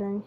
Dang.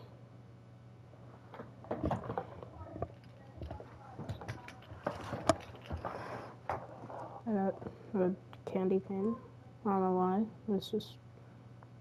I got a candy cane. I don't know why. It's just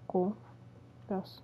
cool. Yes.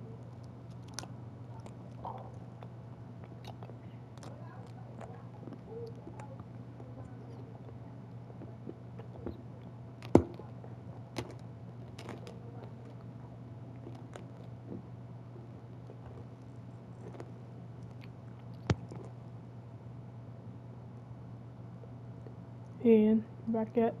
And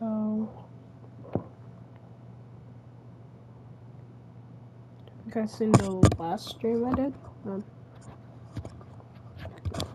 So, you guys seen the last stream I did? Um,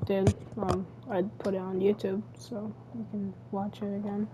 did um I put it on YouTube so you can watch it again.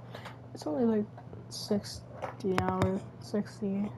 It's only like sixty hours, sixty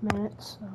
minutes. So.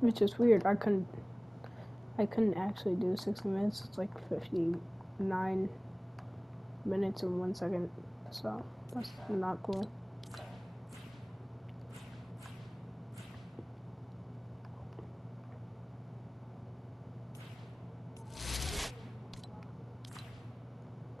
Which is weird. I couldn't I couldn't actually do 60 minutes. It's like 59 minutes and one second. So that's not cool.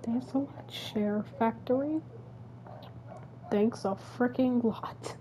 There's a lot. Share factory. Thanks a freaking lot.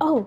Oh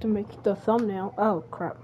to make the thumbnail. Oh crap.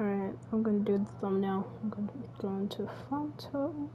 Alright, I'm gonna do the thumbnail. I'm gonna go into photo.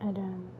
And then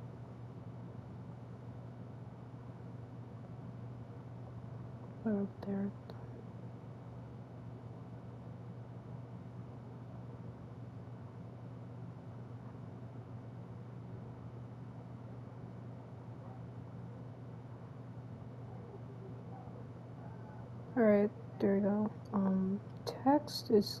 text is,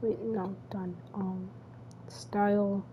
wait, no, done. Um, style,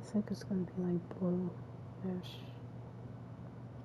I think it's gonna be like blue-ish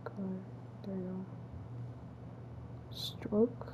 color. There you go. Stroke.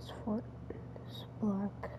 It's for, it's black.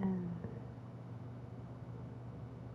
And,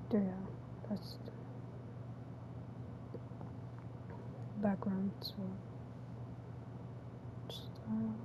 there you go. That's background, so style.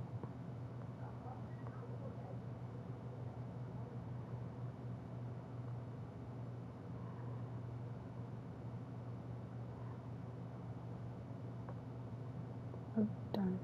Oh, done.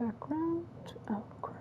Background. Oh crap.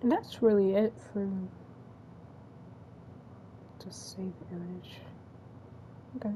And that's really it for just save image. Okay.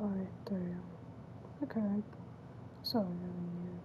Alright, there you go. Okay. So need.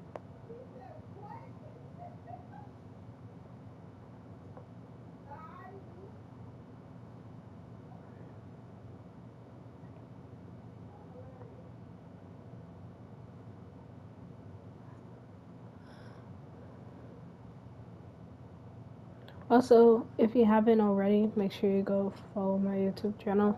Also, if you haven't already, make sure you go follow my YouTube channel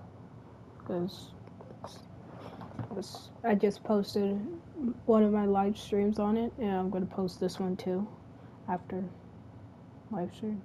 because I just posted one of my live streams on it, and I'm gonna post this one too after live stream.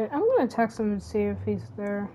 Alright, I'm gonna text him and see if he's there.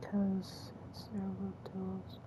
Because it's zero tills.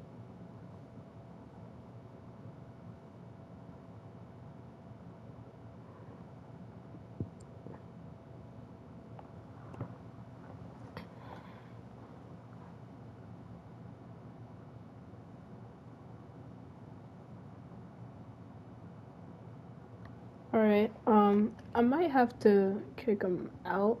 Alright, um, I might have to kick him out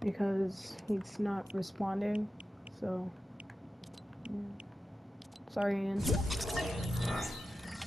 because he's not responding, so. Sorry, Ian.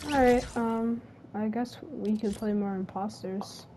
Alright, um, I guess we can play more imposters.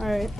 Alright.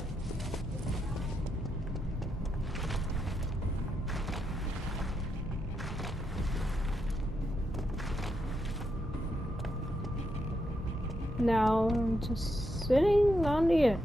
Now I'm just sitting on the edge.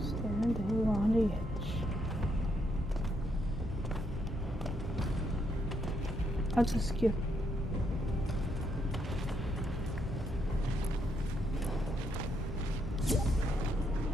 Standing on the edge. Skip.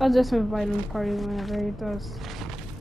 I'll just invite him to party whenever he does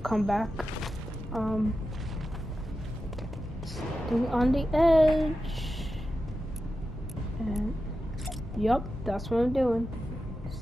come back. Um, on the edge. And, yup, that's what I'm doing.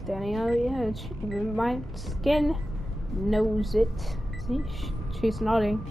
Standing on the edge. Even my skin knows it. See, she's nodding.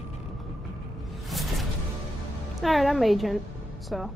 Alright, I'm agent, so.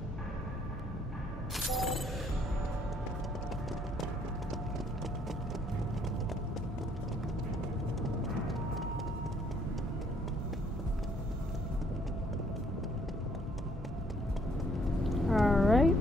Alright.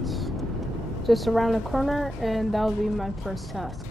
Just around the corner, and that'll be my first task.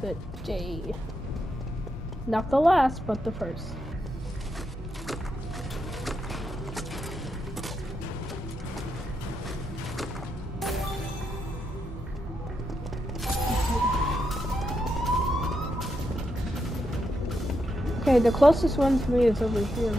The day. Not the last, but the first. Okay, the closest one to me is over here.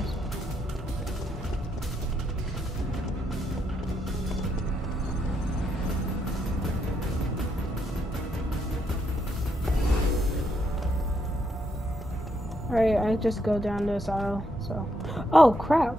Alright, I just go down this aisle, so. Oh, crap.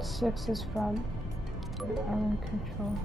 I found sixes from island control.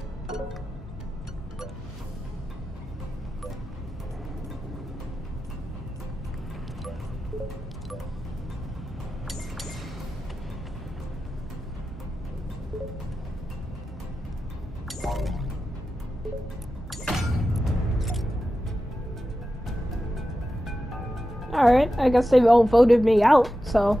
Alright, I guess they all voted me out, so.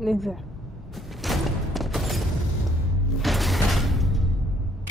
Exactly.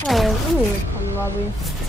Alright, let me from the lobby.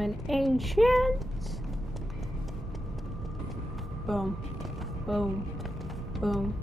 An ancient. Boom. Boom. Boom.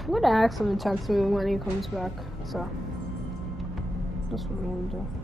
I'm gonna ask him to text me when he comes back, so that's what I'm gonna do.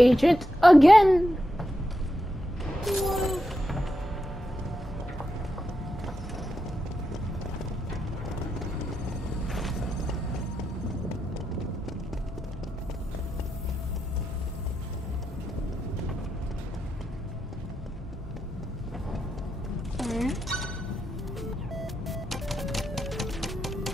Agent again!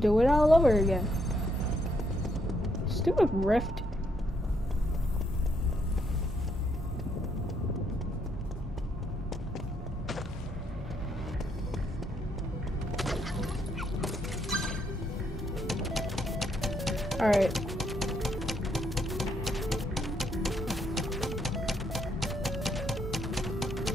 Do it all over again. Stupid rift.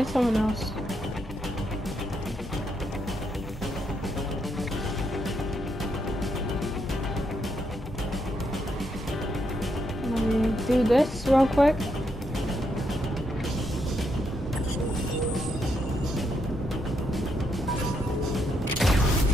Okay, someone else. Let me do this real quick.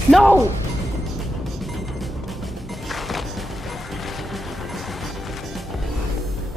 No!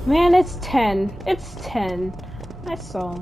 Man, it's 10. It's 10. I saw.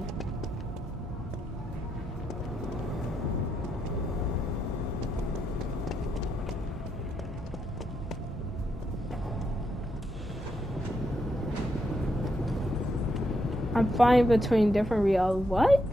I'm fine between different realities. Uh, what?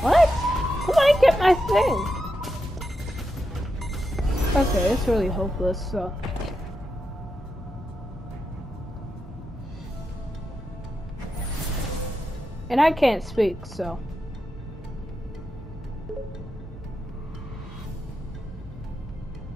What? How did I get my thing? Okay, it's really hopeless, so. And I can't speak, so.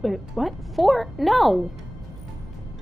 Wait, what? Four? No!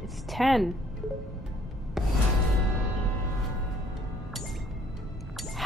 It's ten.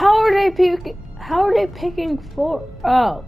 How are they picking? How are they picking four? Oh.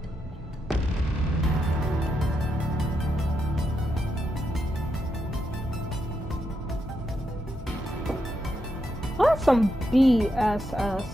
That's some BSS.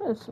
Let's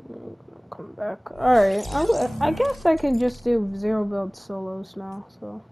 come back. Alright, I, I guess I can just do zero build solos now, so.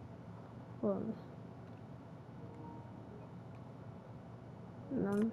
Well, no.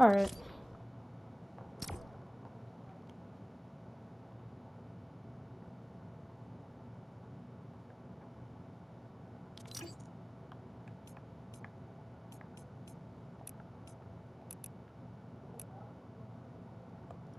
Alright.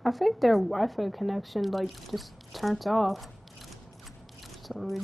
I think their Wi-Fi connection like just turns off. So we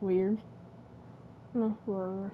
weird. No, whatever.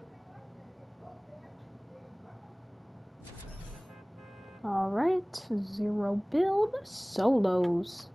Alright, zero build solos.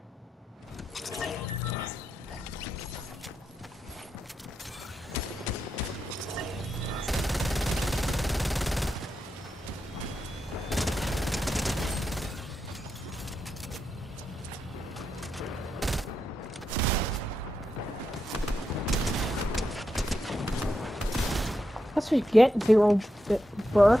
Get zero build.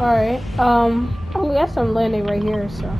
Alright, um, oh, guess I'm landing right here, so.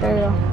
There you go.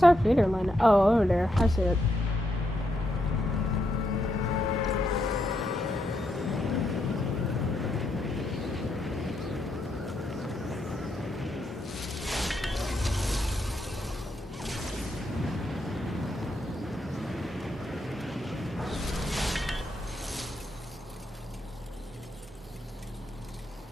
Darth Vader landing? Oh, over there. I see it.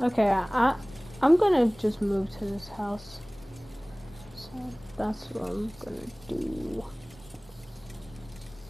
Okay, I, I'm gonna just move to this house. That's what I'm gonna do.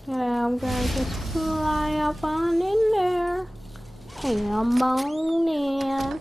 Yeah, I'm gonna just fly up on in there. Come on in.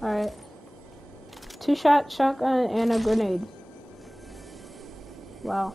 Alright. Two shot shotgun and a grenade. Wow.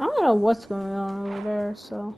I don't know what's going on over there, so.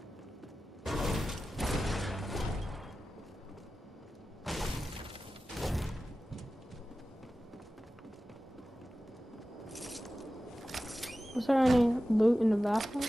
Was there any loot in the bathroom?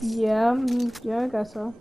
Yeah, mm, yeah, I guess so.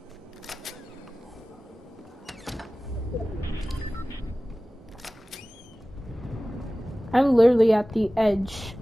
I'm literally at the edge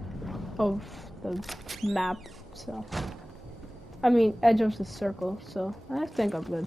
of the map, so. I mean, edge of the circle, so I think I'm good.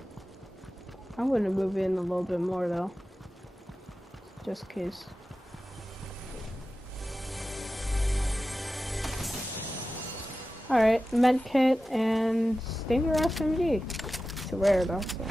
I'm gonna move in a little bit more though. Just in case. Alright, medkit and Stinger SMG. It's rare though, so.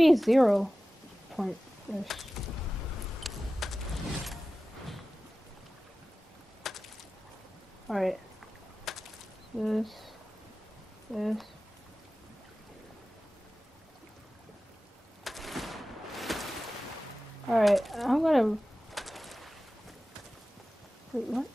Leafy zero point ish. Alright. This. This. Alright, I'm gonna... Wait, what?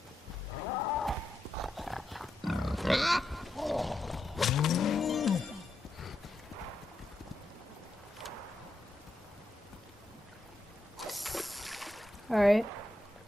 Alright.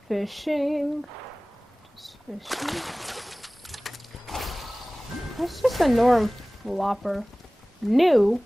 Fishing. Just fishing. That's just a normal flopper. New?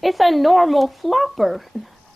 It's a normal flopper.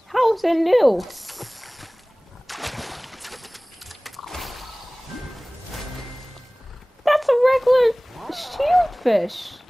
How is it new? That's a regular shieldfish.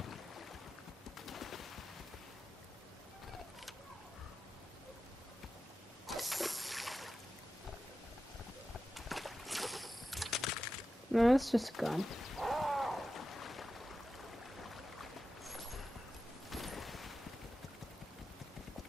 No, it's just a gun.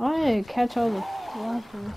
I need to catch all the floppers.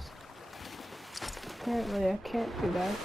Apparently I can't do that.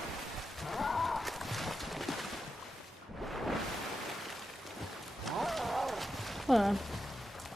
Hold on.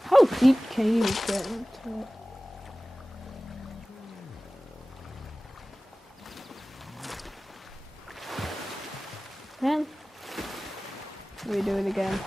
How deep can you get into it? Man. We do it again.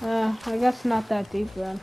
Uh, I guess not that deep then.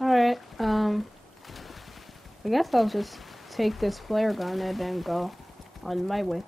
Alright, um, I guess I'll just take this flare gun and then go on my way.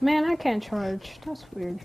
Man, I can't charge. That's weird.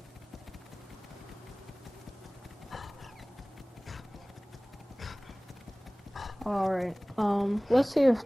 Alright, um, let's see if,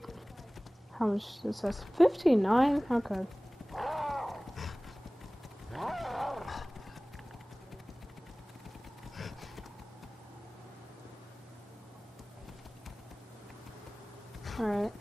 how much this says, 59? Okay. Alright.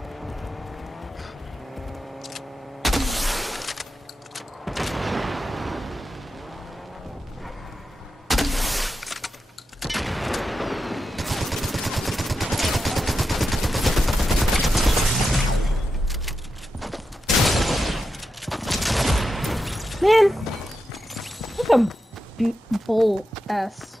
Ass.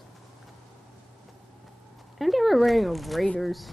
And they were wearing a Raiders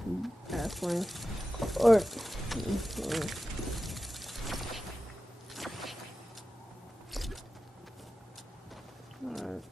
ass one. Or. Alright.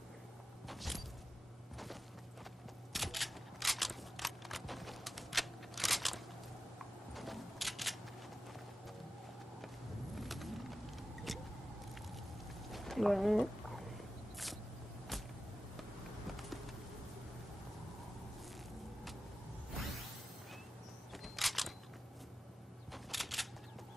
Right.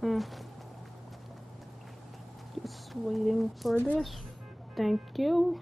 Hmm. Just waiting for this. Thank you.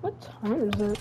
What time is it?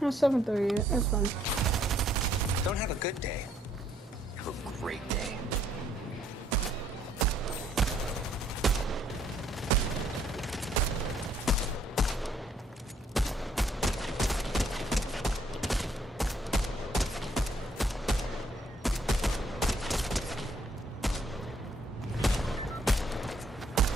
No, 7.30. That's fine. Don't have a good day. Have a great day.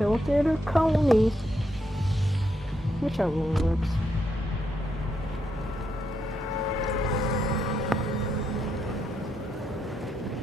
Tilted or coney. Whichever one works.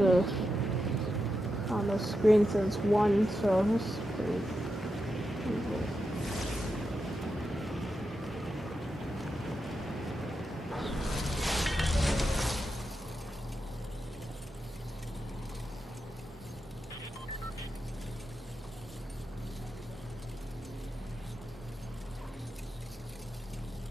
Ugh. On the screen says one, so it's pretty.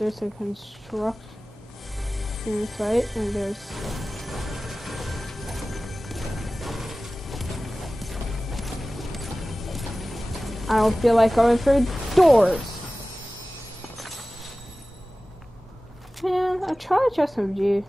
there's a construction site and there's I don't feel like going through doors. Man, I tried SMG.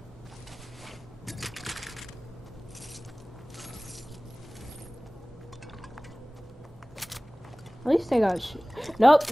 At least they got shit. Nope.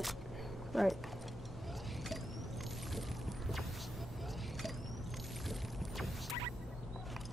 Right.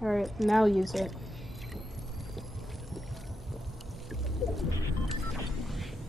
Alright, now use it.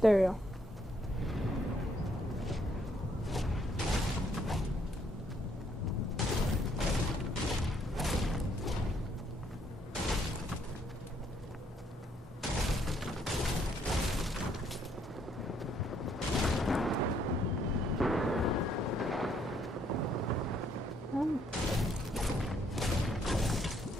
There we go.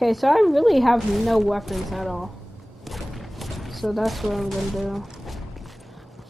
Okay, so I really have no weapons at all. So that's what I'm gonna do.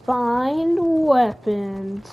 Find weapons.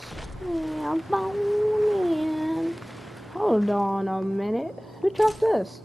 Hold on a minute. Who dropped this?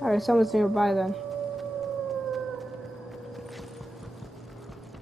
Alright, someone's nearby then.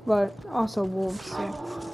But also wolves, yeah.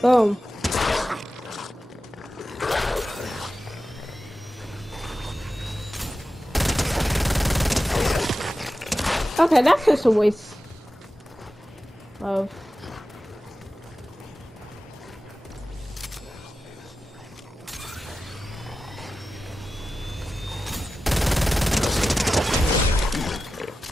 Boom. Okay, that's just a waste of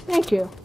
Thank you.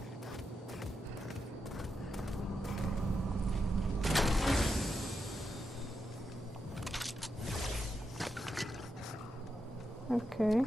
Okay.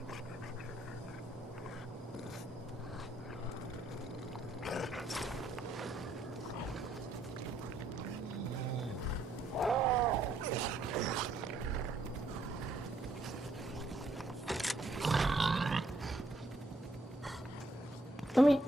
Let me,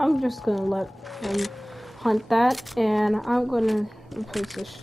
I'm just gonna let him hunt that, and I'm gonna replace this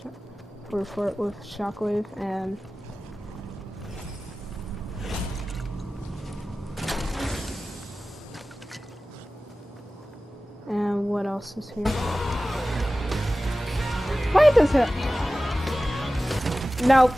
for, for with shockwave and is here. Why does it? Nope.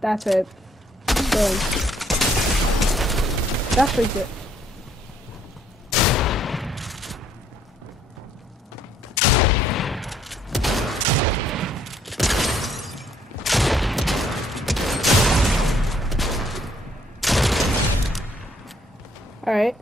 That's it. That's pretty good. Alright.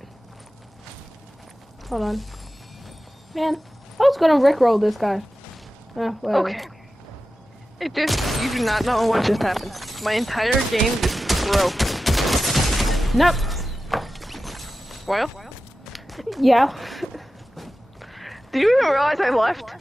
Hold on. Man, I was gonna rickroll this guy. Uh, okay. It just, you do not know what just happened. My entire game just broke. Nope. Well? Yeah. Do you even realize I left?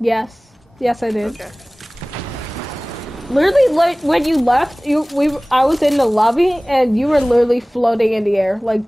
Yes. Yes, I did. Okay. Literally, like when you left, you we I was in the lobby and you were literally floating in the air, like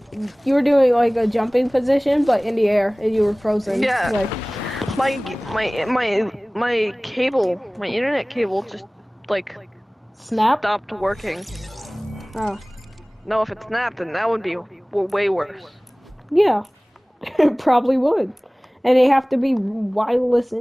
you were doing like a jumping position, but in the air, and you were frozen. Yeah. Like my my my my cable, my internet cable, just like snap stopped working. Oh. No, if it snapped, then that would be way worse. Yeah, it probably would, and they have to be wireless.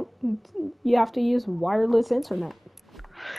You have to use wireless internet.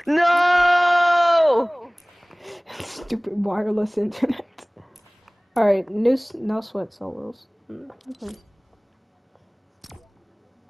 No! Stupid wireless internet. Alright, no, no sweat solos. Hmm,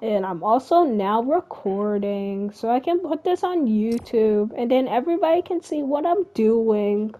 and I'm also now recording, so I can put this on YouTube, and then everybody can see what I'm doing.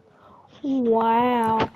Wow.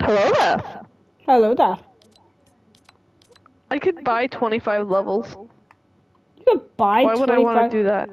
Hello there. Hello there. I could buy 25 levels. You could buy Why would I want to do that?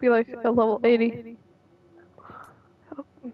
Be like a level 80.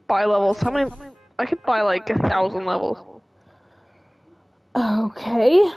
Buy levels. How many? I could buy like a thousand levels. Okay.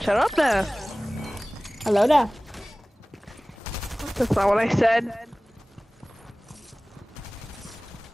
Shut up there. Hello there. That's not what I said.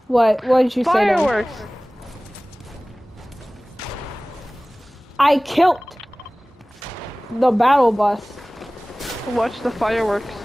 What? What did you Fireworks. say? Fireworks. I killed the battle bus. Watch the fireworks.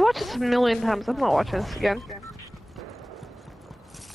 I watched this a million times. I'm not watching this again.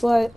What?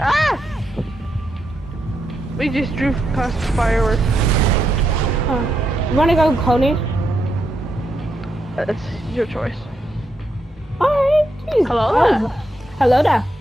Ah! We just drew past fireworks. Huh. You wanna go Coney? That's uh, your choice. Alright, Hello there. Oh. Hello there.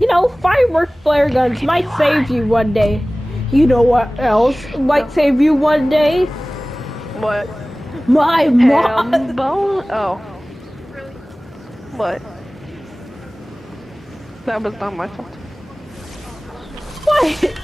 You know, firework flare guns might save you one day. You know what else might save you one day? What? My mom. Bone? Oh. What? That was not my fault. What?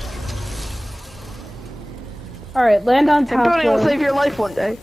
Alright, land on Ham top boning will save your life one day.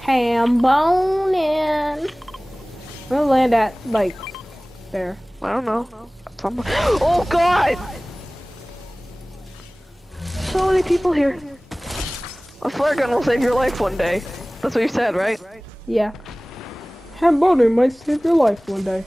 ham boning. I'm gonna land at, like, there. I don't know. Some- Oh god! So many people here. A flare gun will save your life one day. That's what you said, right? Yeah. Boning might save your life one day.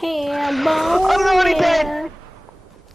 Boning. I don't know what he did.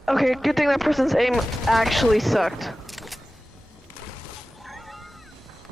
Okay, good thing that person's aim actually sucked.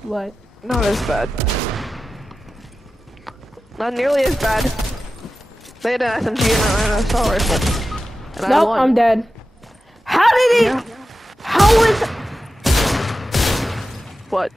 What? Not as bad. Not nearly as bad. They had an SMG and an assault rifle. And Nope. I'm dead. How did he? Yeah. How is? What?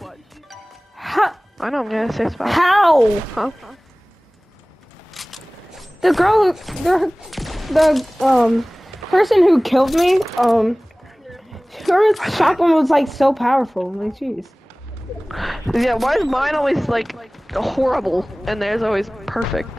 How? I know I'm gonna say spot. How? Huh? The girl, the, the um person who killed me, um, her shotgun was like so powerful. Like, jeez. Yeah, why is mine always like horrible and theirs always perfect?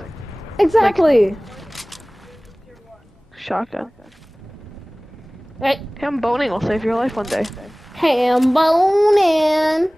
Exactly. Shotgun. Hey, Ham boning will save your life one day. ham boning.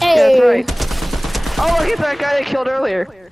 Yeah, Hey. that's right. Oh, look at that guy they killed earlier.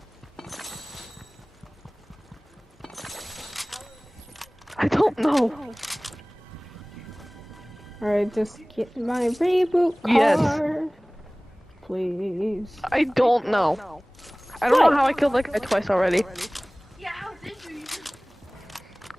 I don't know. Alright, just get my reboot car. Yes. Please. I don't know. I don't know how I killed that guy twice already. Yeah, how did you?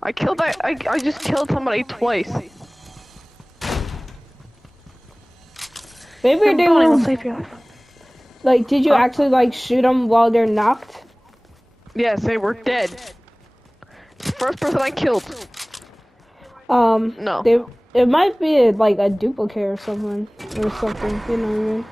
I killed that. I, I just killed somebody twice. Maybe they were, save your life. like, did you actually, like, shoot them while they're knocked? Yes, they were dead. First person I killed. Um, No. they, it might be, like, a duplicate or something, or something, you know what I mean?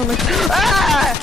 Ah!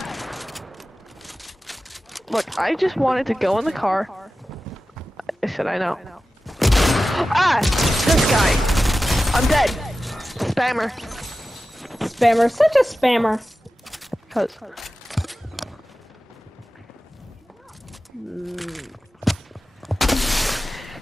Look, I just wanted to go in the car. Should I know? Ah! This guy! I'm dead! Spammer. Spammer, such a spammer. Cause.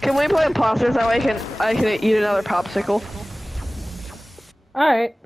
Can we play imposters? That way I can I can eat another popsicle. Alright.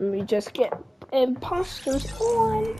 Let me just get imposters on.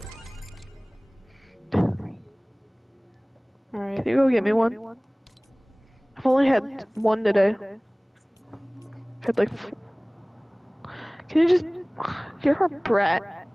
Alright. Can you go get me one? I've only had one today. I Had like. Can you just? You're a brat.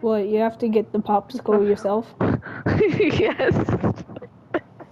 What, you have to get the popsicle yourself? yes.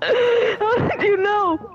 How did you know?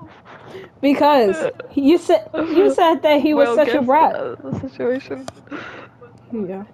Because you said you said that he was Well, such a brat. the situation. Yeah.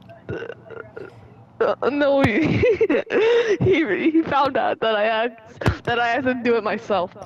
Uh, no, he, he he found out that I had that I had to do it myself.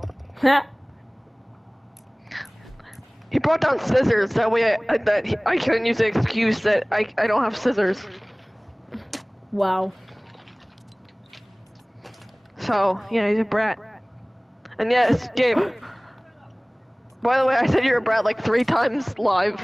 He brought down scissors. That way, I, I that he, I couldn't use the excuse that I I don't have scissors. wow. So yeah, he's a brat. And yes, Gabe. By the way, I said you're a brat like three times live.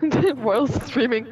While streaming.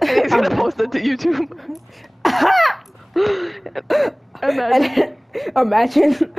And he's gonna post it to YouTube. Imagine. Imagine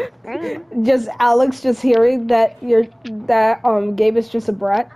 just Alex just hearing that you're that um Gabe is just a brat.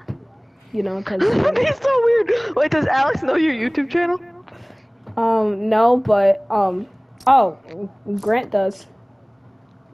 You know, because That'd be so weird. Wait, does Alex know your YouTube channel? um no, but um oh Grant does.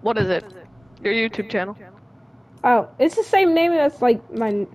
What is it? Your YouTube channel. Oh, it's the same name as like my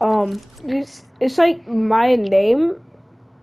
um it's it's like my name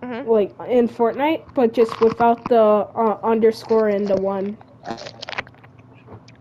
Mhm. like in Fortnite, but just without the uh, underscore and the one.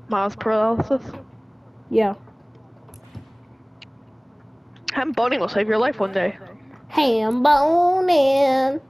Miles paralysis. Yeah. Ham boning will save your life one day. ham bone in.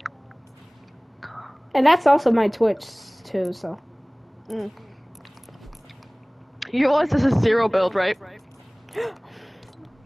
And that's also my Twitch too. So You realize this is zero build, right?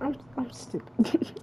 I'm I'm stupid.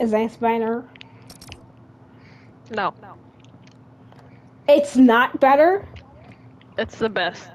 Advanced Banner. No. It's not better. It's the best.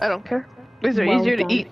I don't care. These are Well easier done. to eat.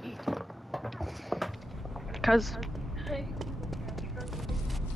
Cause.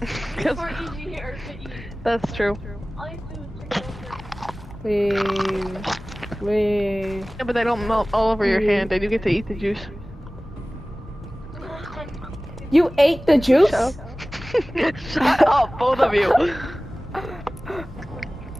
Cause More easier to eat. that's true. All you do is drink yogurt. We we Yeah, but they don't melt all over your hand. They do get to eat the juice. you ate the juice. Shut up. Both of you.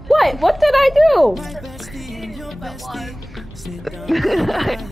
What? What did I do? I,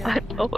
I know.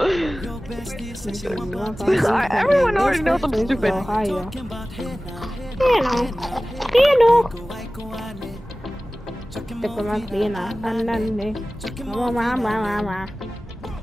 Everyone already knows I'm stupid. Ohio. You know. You know.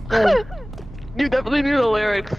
You definitely knew the lyrics.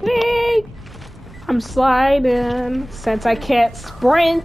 Whee! I'm sliding since I can't sprint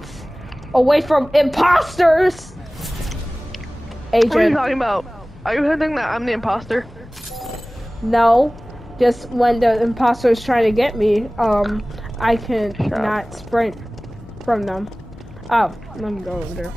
away from imposters. What are you talking about? Are you hinting that I'm the imposter? no. Just when the imposter is trying to get me, um, I can Shut up. not sprint from them. Oh, let me go over there.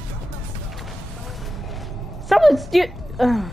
Someone's do. Ugh.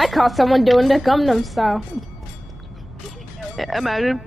I caught someone doing the Gangnam style. Yeah, Imagine.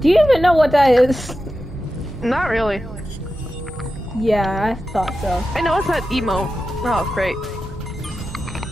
Do you even know what that is? Not really. Yeah, I thought so. I know it's that emo. Oh, great.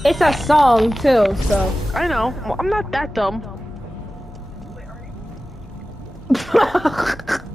It's a song too, so. I know. Well, I'm not that dumb.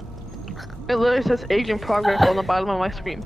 It literally says aging progress on the bottom of my screen.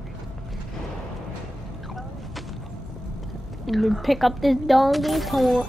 Me pick up this donkey torch.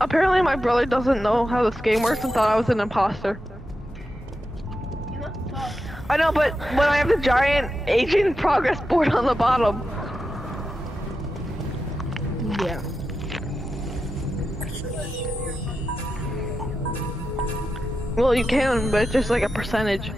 Apparently, my brother doesn't know how this game works and thought I was an imposter. You. I know, but when I have the giant aging progress board on the bottom, Yeah. well, you can, but it's just like a percentage.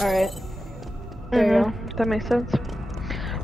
Alright. There you Mhm, That makes sense.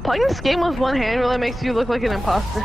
Playing this game with one hand really makes you look like an imposter.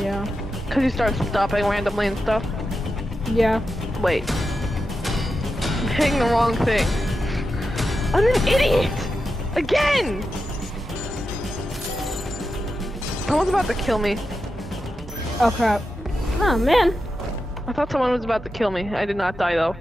Yeah. Because you start stopping randomly and stuff. Yeah. Wait. I'm hitting the wrong thing. I'm an idiot! Again! Someone's about to kill me. Oh crap. Oh man. I thought someone was about to kill me. I did not die though.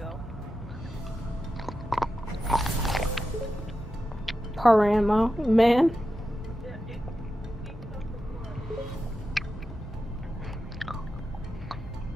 Paramo. Man.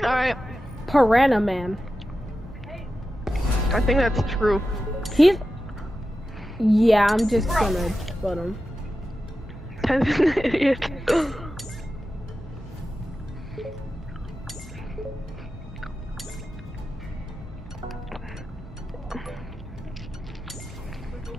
Alright, Piranha Man. I think that's true. He's. Yeah, I'm just gonna put him. I'm an idiot.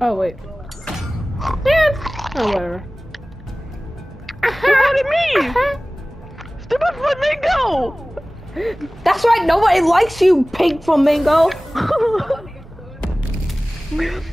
Oh wait. Man. Oh whatever. Uh-huh. Who voted me? Uh-huh. Stupid flamingo! That's right. Nobody likes you, pink flamingo.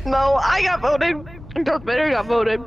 no, I got voted. Darth Vader got voted.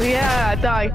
Yeah, die.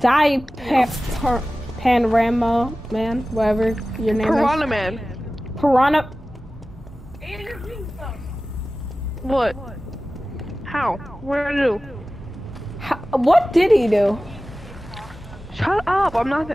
Die, pa- par- panorama man, whatever your name is. Piranha Man. is. Piranha. Green stuff. What? How? What did I do? How, what did he do? Shut up! I'm not.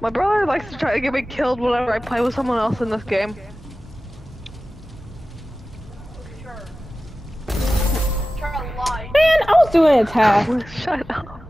My brother likes to try to get me killed whenever I play with someone else in this game. Sure. Try to lie. Man, I was doing a task. Shut up.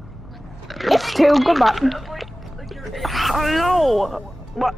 It's two. Goodbye. Like, like you're in. I don't know. What?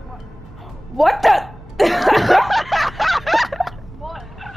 What the?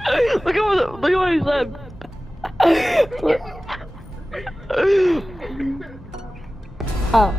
Look at what look at what he said. oh,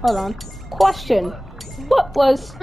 hold on. Question: What was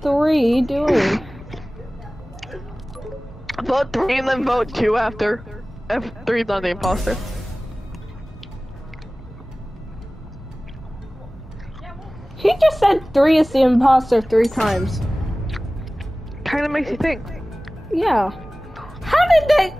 three doing? Vote three and then vote two after. If three's not the imposter. He just said three is the imposter three times. Kinda makes you think. Yeah. How did they?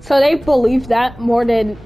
So they believe that more than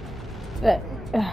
uh, that.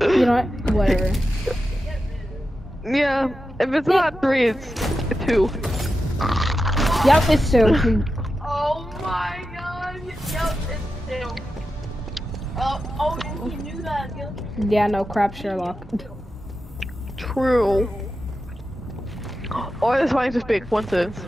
you know what? Whatever. Yeah. If it's not three, it's two. Yep, it's two. Oh my god. Yep, it's two. Oh, oh, and you knew that. Gil. yeah, no crap, Sherlock. True. Or this might just be a coincidence.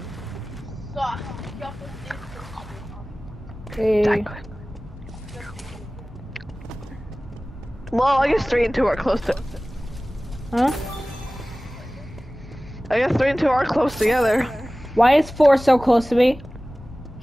Hey. Well, I guess three and two are close to. Huh? I guess three and two are close together. Why is four so close to me?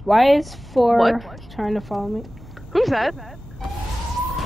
Why is four What? trying to follow me? Who's that?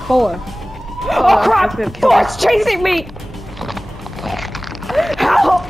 Four. Oh, Oh crap! Four's chasing me! Help!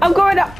I'm going up!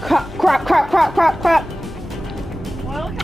Crap, crap, crap, crap, crap, crap! Well, it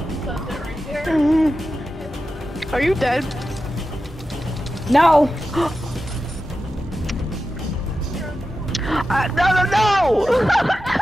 right there. Are you dead? No! Uh, no, no, no!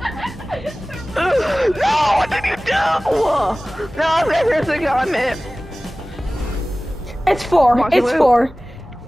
no, what did you do? No, thinking I'm it. It's four. Walk It's four.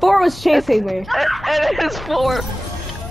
Four was chasing me. And, and it is four.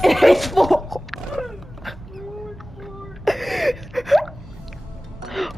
It's four.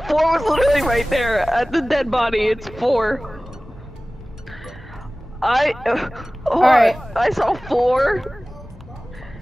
Four was literally right there at the dead body. It's four. I. Uh, hold. Alright. I saw four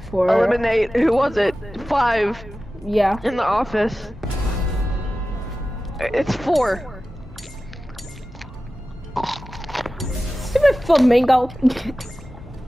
Four. eliminate. Who was it? Five Yeah. in the office. It's four. Stupid flamingo.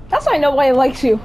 That's why nobody likes you.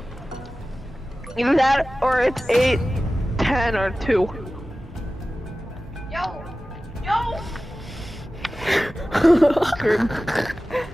Either that or it's eight, ten, or two. Yo!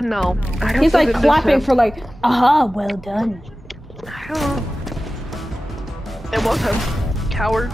No. I don't He's like clapping for like, aha, well done. I don't know. It was him. Coward.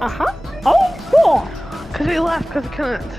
Uh-huh. Oh, four. Cause he left cause he couldn't.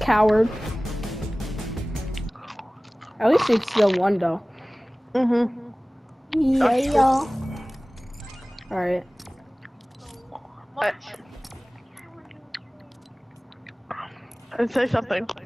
Coward. At least he still won though. Mm-hmm. Yeah. y'all. Alright. I, and say something.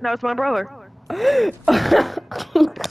No, it's my brother.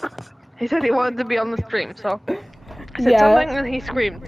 He said he wanted to be on the stream, so I said Yeah. something and he screamed.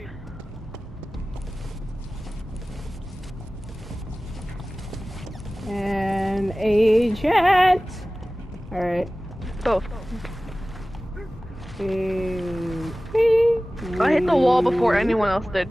and agent. Alright. Both. I I hit the wall before hmm. anyone else did.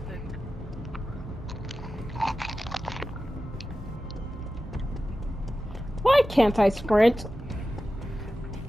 Why can't I sprint?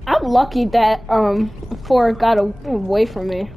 I'm lucky that um four got a- away from me.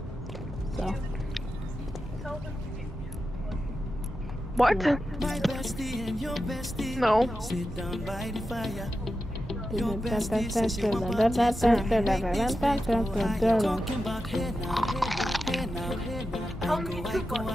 So Tell them to get What? My bestie and your bestie No. No.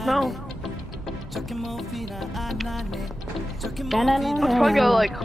go. Talking more fina, anane. Talking Da, more da, da, fina, Let's go like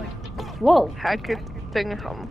whoa! hack it thing or.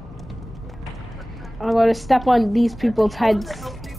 I'm gonna step on these people's heads. to help you.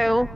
Like,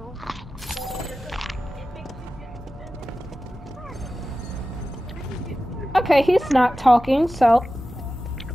Okay, he's not talking, so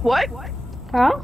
What? huh?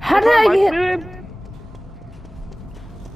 How did I get? get?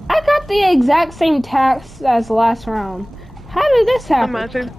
I got the exact same tax as last round. How did this happen?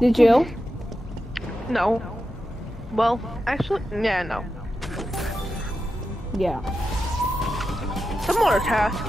Did you? No. Well, actually, yeah, no. Yeah. Similar tasks.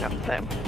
Not same.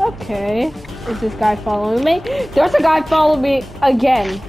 Okay. Is this guy following me? There's a guy following me again.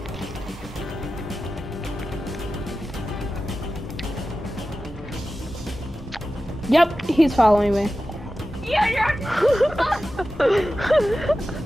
Yep, he's following me. Yeah, you're.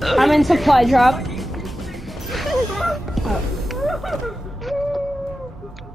I'm in supply drop.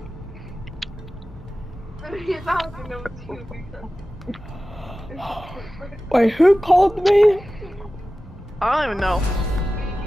Why are you doing it? I mean, if I was to because. Wait, who called me? I don't even know.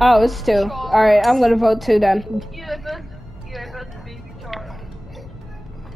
Oh, it's two. Alright, I'm gonna vote two then. Yeah, that's, yeah, that's baby Charlie.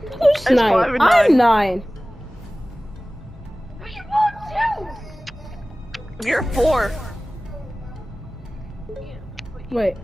Who's It's nine? five I'm nine. nine. But you vote too! You're four. Wait.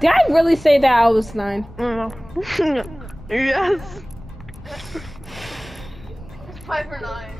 Did I really say that I was nine? I don't know. yes. It's five or nine.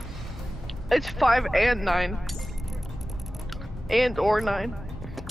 It's five and nine. And or nine.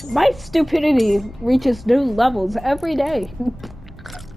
My stupidity reaches new levels every day.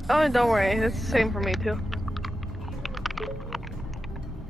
Oh, don't worry. It's the same for me too.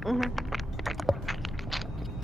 hmm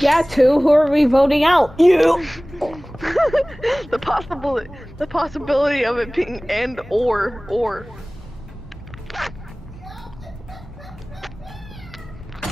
Yeah, too. Who are we voting out? You. the possibility, the possibility of it being and or or.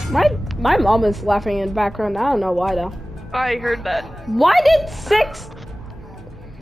My my mom is laughing in the background. I don't know why though. I heard that. Why did six?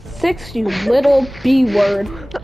Six, you little b word.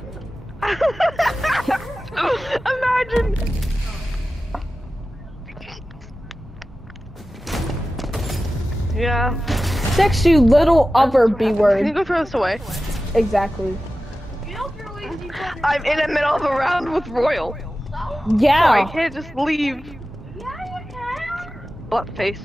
Imagine. Yeah. Six, you little other b Can you word. go throw this away? Exactly. You know if you're lazy, but I'm in the middle of a round with Royal. so? I can't just leave. Yeah. Butt face.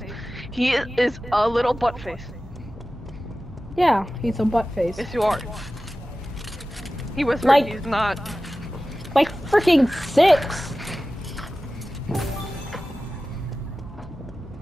He is, is a little butt face. Yeah. He's a butt face. Yes, you are. He was Like- he's not. Like freaking six.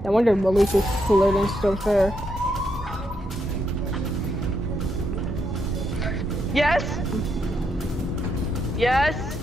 I wonder if Malik is cooler than still fair. Yes. Yes.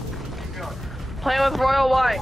Playing with Royal White.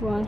Why?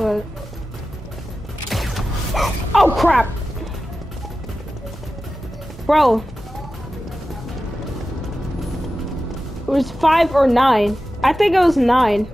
What? Oh crap! Bro. It was five or nine. I think it was nine.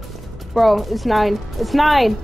Bro, it's nine. It's nine.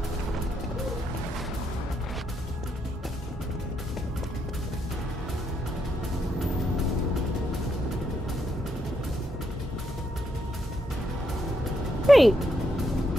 Wait,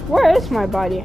where is my body?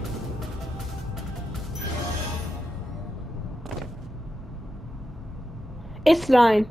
Nine.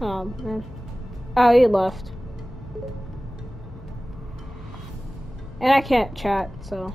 Oh man. Oh, he left. And I can't chat, so.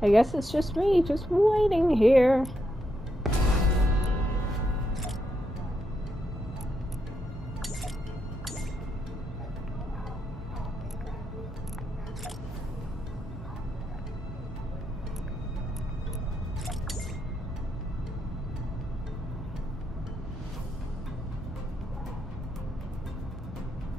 I guess it's just me, just waiting here.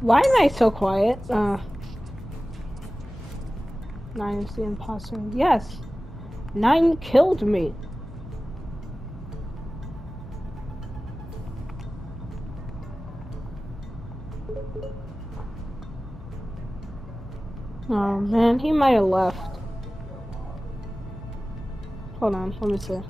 Why am I so quiet? Uh, nine is the imposter. Yes, nine killed me. Oh man, he might have left. Hold on, let me see.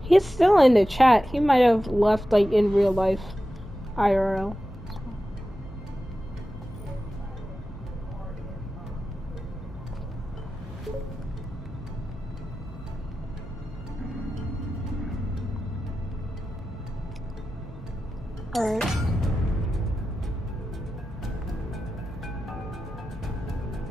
He's still in the chat. He might have left like in real life, IRL.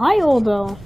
Smile though.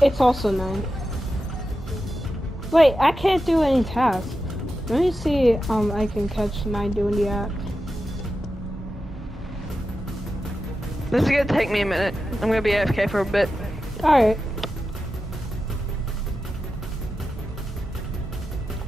It's also nine. Wait, I can't do any tasks. Let me see um I can catch nine doing the act. This is gonna take me a minute. I'm gonna be AFK for a bit. Alright.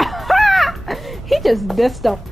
he just dissed up.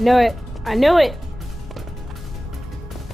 Knew it. I knew it.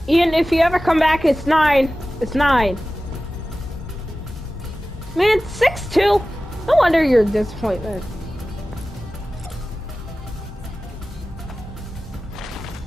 Ian, if you ever come back, it's nine. It's nine. Man, six two. No wonder you're disappointment.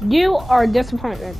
You are a disappointment.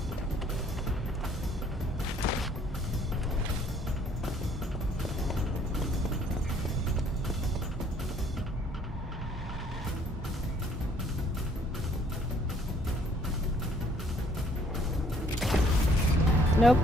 Nope.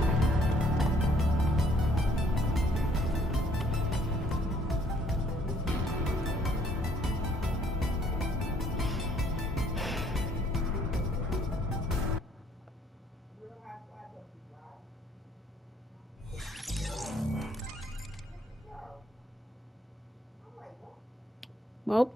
Well,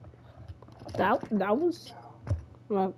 that that was well,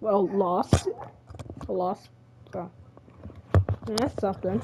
well lost, a loss. So that's something.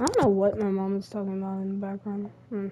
I don't know what my mom is talking about in the background. Hmm.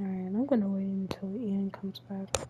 Alright, I'm gonna wait until Ian comes back.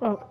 Oh.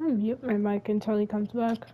I'll mute my mic until he comes back.